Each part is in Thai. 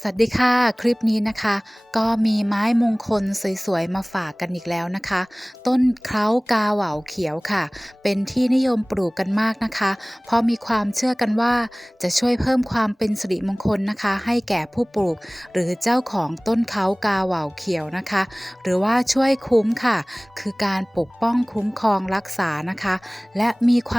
สวัสดีค่ะ คลิปนี้นะคะ ก็มีไม้มงคลสวยๆ มาฝากกันอีกแล้วนะคะ ต้นเคล้ากาเหว่าเขียวค่ะ เป็นที่นิยมปลูกกันมากนะคะ เพราะมีความเชื่อกันว่าจะช่วยเพิ่มความเป็นสิริมงคลนะคะ ให้แก่ผู้ปลูก หรือเจ้าของต้นเคล้ากาเหว่าเขียวนะคะ หรือว่าช่วยคุ้มค่ะ คือการปกป้องคุ้มครองรักษานะคะ และมีคว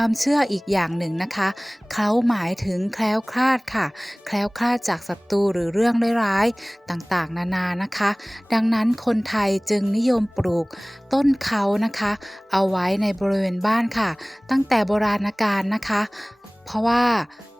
ามเชื่ออีกอย่างหนึ่งนะคะเคล้าหมายถึงแคล้วคลาดค่ะ แคล้วคลาดจากศัตรูหรือรื่องร้ายๆต่างๆ นานานะคะ ดังนั้นคนไทยจึงนิยมปลูกต้นเขานะคะ เอาไว้ในบริเวณบ้านค่ะ ตั้งแต่โบราณกาลนะคะ เพราะว่า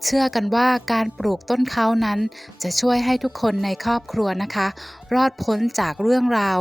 เชื่อกันว่าการปลูกต้นเขานั้น จะช่วยให้ทุกคนในครอบครัวนะคะ รอดพ้นจากเรื่องราว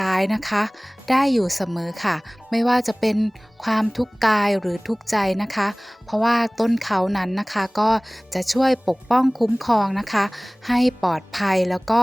ร้ายๆนะคะ ได้อยู่เสมอค่ะ ไม่ว่าจะเป็นความทุกข์กายหรือทุกข์ใจนะคะ เพราะว่าต้นเขานั้นนะคะก็จะช่วยปกป้องคุ้มครองนะคะ ให้ปลอดภัยแล้วก็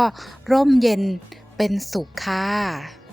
ร่มเย็นเป็นสุขค่ะ